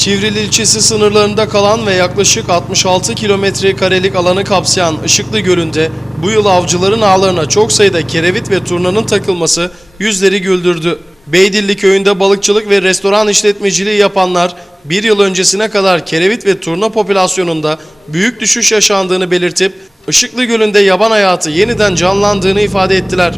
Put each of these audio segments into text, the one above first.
Çivril ilçesi sınırlarında kalan ve yaklaşık 66 kilometre karelik alanı kapsayan Işıklı Gölü'nde bu yıl avcıların ağlarına çok sayıda kerevit ve turnanın takılması yüzleri güldürdü. Beydilli köyünde balıkçılık ve restoran işletmeciliği yapanlar bir yıl öncesine kadar kerevit ve turna popülasyonunda büyük düşüş yaşandığını belirtip Işıklı Gölü'nde yaban hayatı yeniden canlandığını ifade ettiler.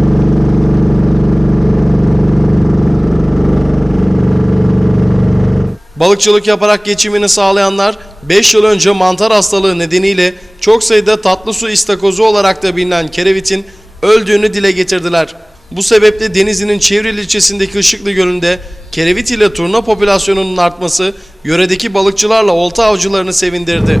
Balıkçılık yaparak geçimini sağlayanlar 5 yıl önce mantar hastalığı nedeniyle çok sayıda tatlı su istakozu olarak da bilinen kerevitin öldüğünü dile getirdiler. Bu sebeple Denizli'nin Çevril ilçesindeki Işıklı Gölü'nde kerevit ile turna popülasyonunun artması yöredeki balıkçılarla olta avcılarını sevindirdi.